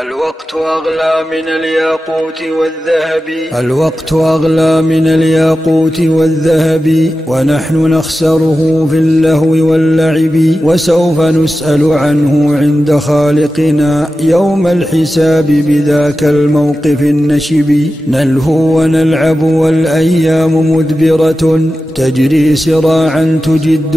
الوقت أغلى من الياقوت والذهب. الوقت أغلى من الياقوت والذهب ونحن نخسره في اللهو واللعب وسوف نسأل عنه عند خالقنا يوم الحساب بذاك الموقف النشب. نلهو ونلعب والأيام مدبرة. تجري سراعا تجد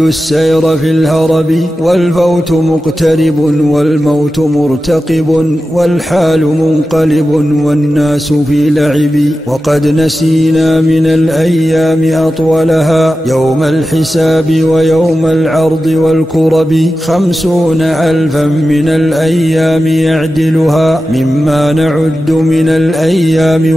السير في الهرب والفوت مقترب والموت مرتقب والحال منقلب والناس في لعب. وقد نسينا من الأيام أطولها يوم الحساب ويوم العرض والكرب. خمسون ألفا من الأيام يعدلها مما نعد من الأيام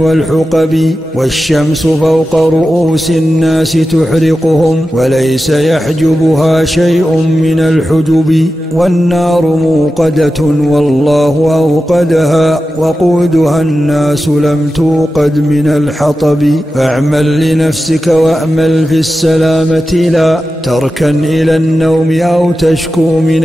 والحقب. والشمس فوق رؤوس الناس تحرقهم وليس يحجبها شيء من الحجب. والنار موقدة والله أوقد وقودها وقودها الناس لم توقد من الحطب. فاعمل لنفسك وأمل في السلامة لا تركن إلى النوم أو تشكو من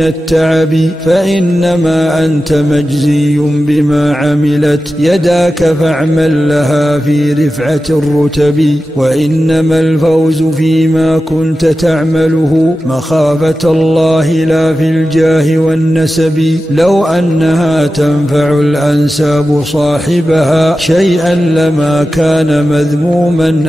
التعب. فإنما أنت مجزي بما عملت. يداك فاعمل لها في رفعة الرتب. وإنما الفوز فيما كنت تعمله. مخافة الله لا في الجاه والنسب. لو أنها تنفع الأنساب صاحبها شيئا لما كان مذموما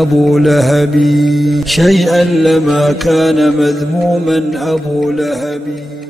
أبو لهب. شيئا لما كان مذموما أبو لهب.